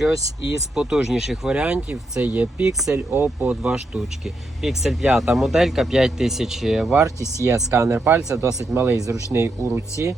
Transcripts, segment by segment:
Щось із потужніших варіантів це є Pixel Oppo 2 штучки. Pixel 5 моделька, 5000 вартість, є сканер пальця, досить малий, зручний у руці.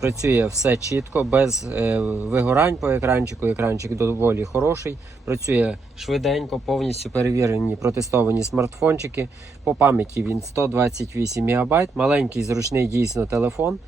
Працює все чітко, без е, вигорань по екранчику. Екранчик доволі хороший. Працює швиденько, повністю перевірені, протестовані смартфончики. По пам'яті він 128 МБ, маленький, зручний дійсно телефон.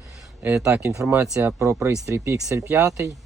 Е, так, інформація про пристрій Pixel 5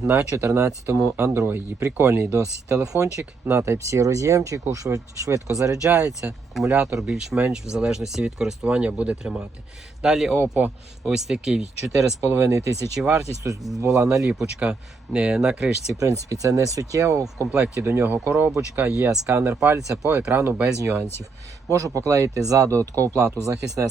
на 14-му Android. Прикольний досить телефончик на Type-C роз'ємчику, швид- швидко заряджається, акумулятор більш-менш в залежності від користування буде тримати. Далі Oppo ось такий 4,5 тисячі вартість. Тут була наліпочка е, на кришці. В принципі, це не суттєво. В комплекті до нього коробочка, є сканер пальця по екрану без нюансів. Можу поклеїти за додаткову плату захисне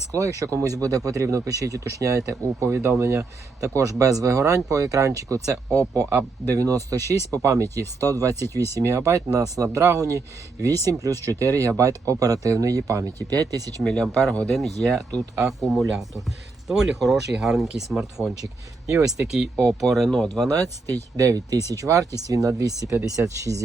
скло. Якщо комусь буде потрібно, пишіть, уточняйте у повідомлення. Також без вигорань по екранчику. Це Oppo A96 по пам'яті 128 ГБ на Snapdragon 8 плюс 4 ГБ оперативної пам'яті. 5000 мАч є тут акумулятор. Доволі хороший, гарненький смартфончик. І ось такий Oppo Reno 12, 9000 вартість, він на 256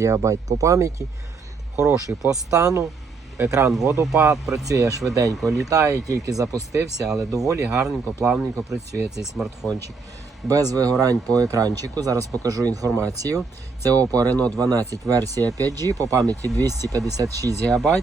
ГБ по пам'яті. Хороший по стану. Екран водопад, працює швиденько, літає, тільки запустився, але доволі гарненько, плавненько працює цей смартфончик. Без вигорань по екранчику. Зараз покажу інформацію. Це Oppo Reno 12 версія 5G по пам'яті 256 ГБ,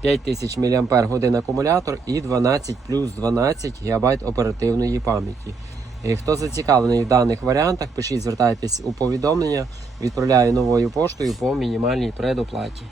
5000 мАч акумулятор і 12 плюс 12 ГБ оперативної пам'яті. Хто зацікавлений в даних варіантах, пишіть, звертайтесь у повідомлення. Відправляю новою поштою по мінімальній предоплаті.